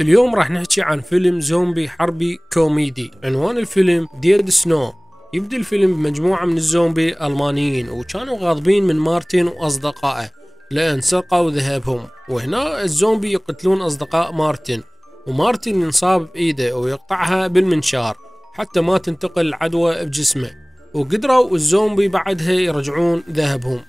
اليوم راح نحكي عن فيلم زومبي حربي كوميدي. عنوان الفيلم Dead Snow يبدي الفيلم بمجموعة من الزومبي ألمانيين وكانوا غاضبين من مارتن وأصدقائه لأن سرقوا ذهبهم وهنا الزومبي يقتلون أصدقاء مارتن ومارتن ينصاب بإيده ويقطعها بالمنشار حتى ما تنتقل العدوى بجسمه. وقدروا الزومبي بعدها يرجعون ذهبهم.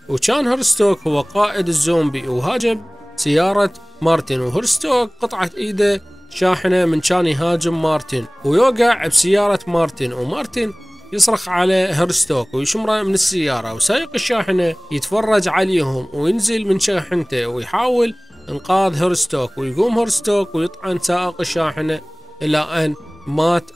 وكان هرستوك هو قائد الزومبي وهاجم سيارة مارتن وهرستوك قطعت ايده شاحنة من كان يهاجم مارتن. ويوقع بسيارة مارتن ومارتن يصرخ على هرستوك ويشمره من السيارة. وسايق الشاحنة يتفرج عليهم وينزل من شاحنته ويحاول إنقاذ هرستوك. ويقوم هرستوك ويطعن سائق الشاحنة إلى أن مات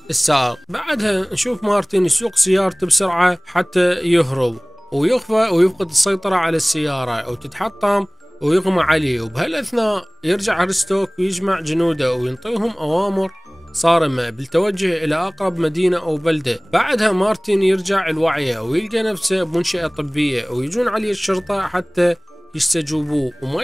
السائق. بعدها نشوف مارتن يسوق سيارته بسرعة حتى يهرب. ويخفى ويفقد السيطرة على السيارة. وتتحطم ويغمى عليه. وبهالأثناء يرجع هرستوك ويجمع جنوده وينطيهم أوامر صارمة بالتوجه إلى أقرب مدينة أو بلدة. بعدها مارتن يرجع الوعي ويلقى نفسه بمنشأة طبية ويجون عليه الشرطة حتى يستجوبوه وما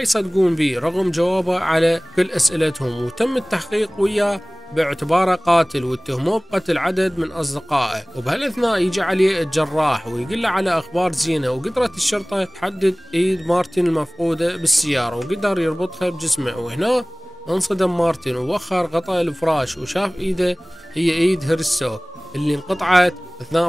يصدقون به رغم جوابه على كل أسئلتهم. وتم التحقيق وياه باعتباره قاتل واتهموه بقتل عدد من أصدقائه. وبهالاثناء يجي عليه الجراح ويقول له على أخبار زينة وقدرت الشرطة تحدد إيد مارتن المفقودة بالسيارة وقدر يربطها بجسمه. وهنا انصدم مارتن ووخر غطاء الفراش وشاف إيده هي إيد هرسوك اللي انقطعت أثناء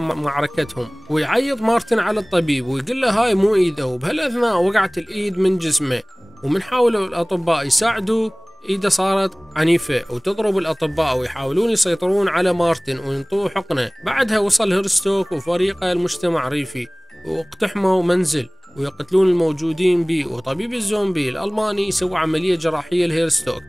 معركتهم. ويعيط مارتن على الطبيب ويقول له هاي مو إيده. وبهالاثناء وقعت الإيد من جسمه. ومن حاولوا الأطباء يساعدوه ايده صارت عنيفة وتضرب الأطباء ويحاولون يسيطرون على مارتن وينطوه حقنة بعدها وصل هرستوك وفريقه لمجتمع ريفي واقتحموا منزل. ويقتلون الموجودين به وطبيب الزومبي الألماني يسوي عملية جراحية لهيرستوك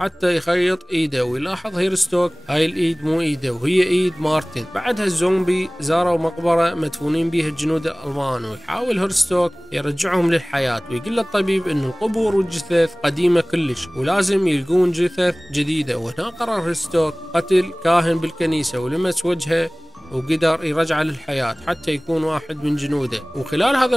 حتى يخيط إيده. ويلاحظ هيرستوك هاي الإيد مو إيده وهي إيد مارتن. بعدها الزومبي زاروا مقبرة مدفونين بها الجنود الألمان ويحاول هيرستوك يرجعهم للحياة. ويقول للطبيب إنه القبور والجثث قديمة كلش ولازم يلقون جثث جديدة. وهنا قرر هيرستوك قتل كاهن بالكنيسة ولمس وجهه وقدر يرجعه للحياة حتى يكون واحد من جنوده. وخلال هذا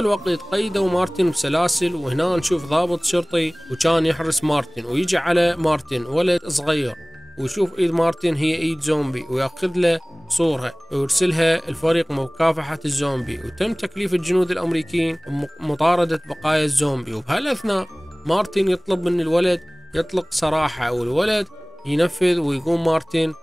الوقت قيدوا مارتن بسلاسل وهنا نشوف ضابط شرطي وكان يحرس مارتن ويجي على مارتن ولد صغير. ويشوف ايد مارتن هي إيد زومبي ويأخذ له صورها ويرسلها لفريق مكافحة الزومبي. وتم تكليف الجنود الأمريكيين مطاردة بقايا الزومبي. وبهالأثناء مارتن يطلب من الولد يطلق سراحه والولد ينفذ ويقوم مارتن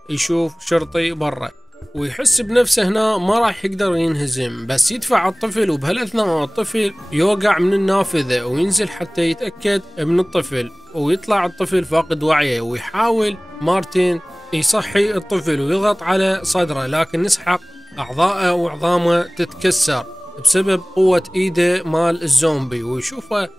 يشوف شرطي برا. ويحس بنفسه هنا ما راح يقدر ينهزم بس يدفع الطفل وبهالأثناء الطفل يوقع من النافذة وينزل حتى يتأكد من الطفل ويطلع الطفل فاقد وعيه ويحاول مارتن يصحي الطفل ويضغط على صدره لكن يسحق أعضاءه وعظامه تتكسر بسبب قوة إيده مال الزومبي ويشوفه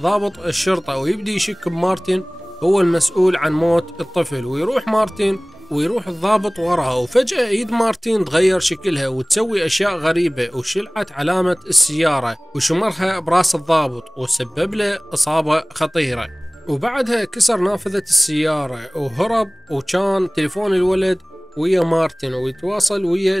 ضابط الشرطة ويبدي يشك بمارتن هو المسؤول عن موت الطفل ويروح مارتن ويروح الضابط وراها وفجأة إيد مارتين تغير شكلها وتسوي أشياء غريبة وشلعت علامة السيارة وشمرها براس الضابط وسبب له إصابة خطيرة. وبعدها كسر نافذة السيارة وهرب وكان تليفون الولد ويا مارتن ويتواصل ويا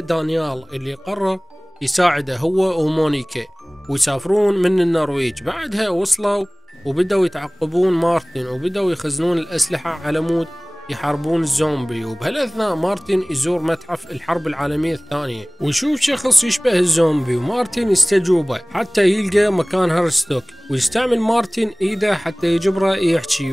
دانيال اللي قرر يساعده هو ومونيكا ويسافرون من النرويج. بعدها وصلوا وبدأوا يتعقبون مارتن وبدأوا يخزنون الأسلحة على مود يحاربون الزومبي وبهالاثناء مارتن يزور متحف الحرب العالمية الثانية ويشوف شخص يشبه الزومبي ومارتن يستجوبه حتى يلقى مكان هرستوك ويستعمل مارتن إيده حتى يجبره يحكي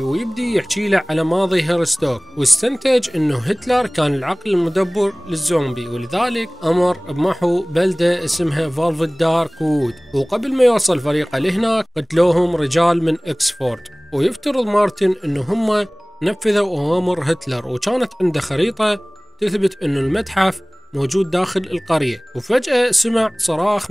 ويبدي يحكي له على ماضي هرستوك واستنتج إنه هتلر كان العقل المدبر للزومبي ولذلك أمر بمحو بلدة اسمها فالف دار كود وقبل ما يوصل فريقه لهناك قتلوهم رجال من إكسفورد ويفترض مارتن إنه هم نفذوا أوامر هتلر وكانت عنده خريطة تثبت أن المتحف موجود داخل القرية. وفجأة سمع صراخ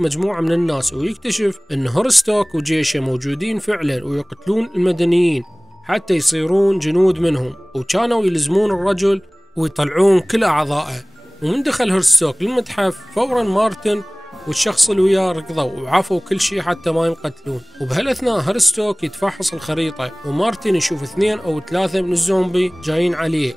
مجموعة من الناس ويكتشف أن هورستوك وجيشه موجودين فعلا ويقتلون المدنيين حتى يصيرون جنود منهم. وكانوا يلزمون الرجل ويطلعون كل أعضائه. ومن دخل هورستوك للمتحف فورا مارتن والشخص اللي وياه ركضوا وعافوا كل شيء حتى ما ينقتلون. وبهالاثناء هرستوك يتفحص الخريطة ومارتن يشوف اثنين أو ثلاثة من الزومبي جايين عليه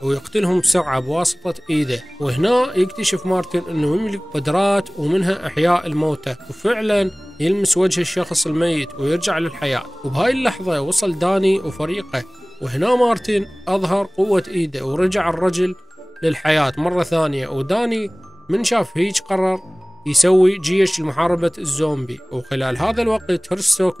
ويقتلهم بسرعة بواسطة إيده. وهنا يكتشف مارتن إنه يملك قدرات ومنها إحياء الموتى. وفعلا يلمس وجه الشخص الميت ويرجع للحياة. وبهاي اللحظة وصل داني وفريقه. وهنا مارتن أظهر قوة إيده ورجع الرجل للحياة مرة ثانية. وداني من شاف هيج قرر يسوي جيش لمحاربة الزومبي. وخلال هذا الوقت هرستوك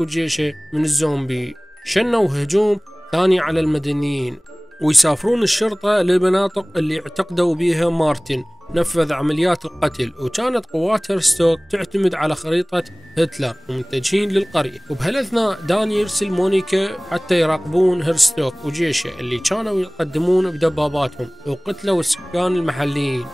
وجيشه من الزومبي. شنوا هجوم ثاني على المدنيين. ويسافرون الشرطة للمناطق اللي اعتقدوا بها مارتن. نفذ عمليات القتل. وكانت قوات هرستوك تعتمد على خريطة هتلر ومتجهين للقرية. وبهالأثناء داني يرسل مونيكا حتى يراقبون هرستوك وجيشه اللي كانوا يقدمون بدباباتهم. وقتلوا السكان المحليين.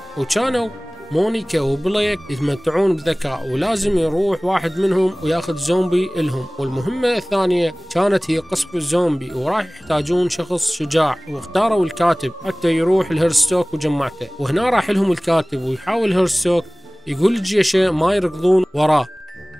وكانوا مونيكا وبليك يتمتعون بذكاء ولازم يروح واحد منهم وياخذ زومبي الهم والمهمة الثانية كانت هي قصف الزومبي وراح يحتاجون شخص شجاع. واختاروا الكاتب حتى يروح لهرستوك وجمعته. وهنا راح لهم الكاتب ويحاول هرستوك يقول الجيشه ما يركضون وراه.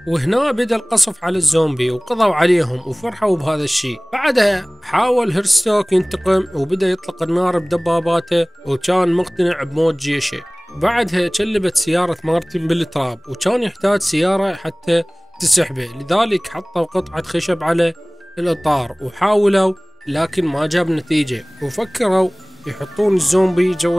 وهنا بدأ القصف على الزومبي وقضوا عليهم وفرحوا بهذا الشيء. بعدها حاول هرستوك ينتقم وبدأ يطلق النار بدباباته وكان مقتنع بموت جيشه. بعدها كلبت سيارة مارتن بالتراب وكان يحتاج سيارة حتى تسحبه لذلك حطوا قطعة خشب على الإطار وحاولوا لكن ما جاب نتيجة. وفكروا يحطون الزومبي جوا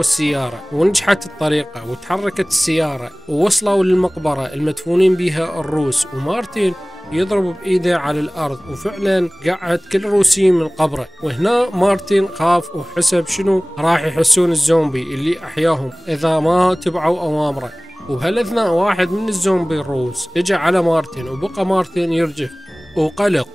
السيارة. ونجحت الطريقة وتحركت السيارة ووصلوا للمقبرة المدفونين بها الروس. ومارتن يضرب بإيده على الأرض وفعلا قعد كل روسي من قبره. وهنا مارتن خاف وحسب شنو راح يحسون الزومبي اللي أحياهم إذا ما تبعوا أوامره. وبهالأثناء واحد من الزومبي الروس اجى على مارتن وبقى مارتن يرجف وقلق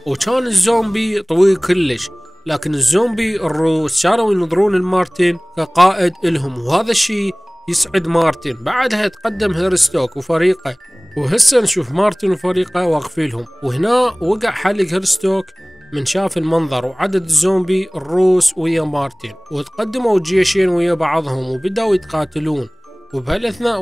وكان الزومبي طويل كلش. لكن الزومبي الروس كانوا ينظرون لمارتن كقائد إلهم وهذا الشيء يسعد مارتن. بعدها تقدم هيرستوك وفريقه. وهسه نشوف مارتن وفريقه واقفين لهم. وهنا وقع حلق هيرستوك من شاف المنظر وعدد الزومبي الروس ويا مارتن. وتقدموا جيشين ويا بعضهم وبدأوا يتقاتلون. وبهالأثناء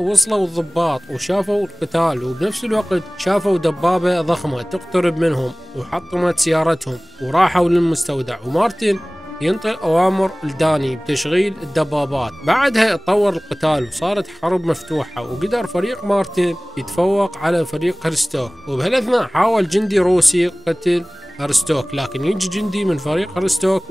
وصلوا الضباط وشافوا القتال وبنفس الوقت شافوا دبابة ضخمة تقترب منهم وحطمت سيارتهم وراحوا للمستودع. ومارتن ينطي أوامر لداني بتشغيل الدبابات. بعدها تطور القتال وصارت حرب مفتوحة وقدر فريق مارتن يتفوق على فريق هرستوك وبهالأثناء حاول جندي روسي قتل هرستوك لكن يجي جندي من فريق هرستوك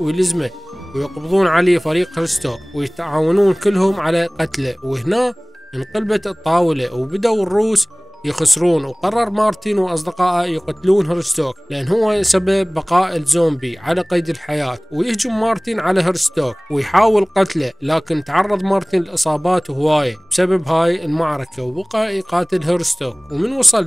ويلزمه ويقبضون عليه فريق هرستوك ويتعاونون كلهم على قتله. وهنا انقلبت الطاولة وبدأوا الروس يخسرون وقرر مارتن وأصدقائه يقتلون هرستوك لأن هو سبب بقاء الزومبي على قيد الحياة. ويهجم مارتن على هرستوك ويحاول قتله لكن تعرض مارتن لإصابات هواية بسبب هاي المعركة وبقى يقاتل هرستوك ومن وصل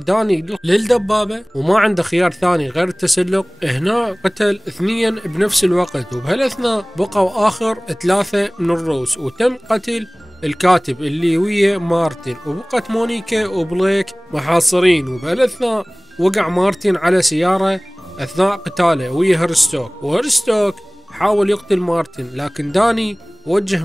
داني للدبابة وما عنده خيار ثاني غير التسلق هنا قتل اثنين بنفس الوقت. وبهالاثناء بقوا آخر ثلاثة من الروس وتم قتل الكاتب اللي ويا مارتن وبقت مونيكا وبليك محاصرين وبهالاثناء وقع مارتن على سيارة أثناء قتاله ويا هرستوك. وهرستوك حاول يقتل مارتن لكن داني وجه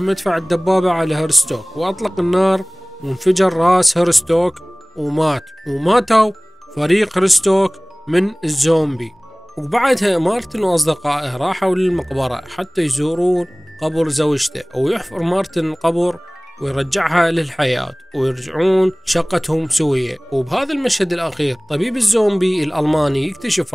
مدفع الدبابة على هرستوك وأطلق النار وانفجر رأس هرستوك ومات. وماتوا فريق هرستوك من الزومبي. وبعدها مارتن وأصدقائه راحوا للمقبرة حتى يزورون قبر زوجته ويحفر مارتن القبر ويرجعها للحياة ويرجعون شقتهم سوية. وبهذا المشهد الأخير طبيب الزومبي الألماني يكتشف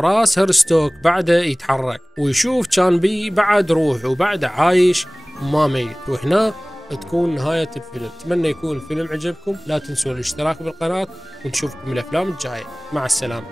راس هرستوك بعده يتحرك ويشوف كان بي بعد روح وبعده عايش ما ميت. وهنا تكون نهاية الفيلم. أتمنى يكون الفيلم عجبكم. لا تنسون الاشتراك بالقناة ونشوفكم الأفلام الجاية. مع السلامة.